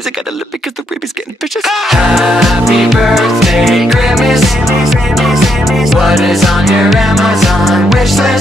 Is it gonna live because the baby's getting vicious? Happy birthday, Grimace. What is on your Amazon wish list?